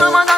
のまま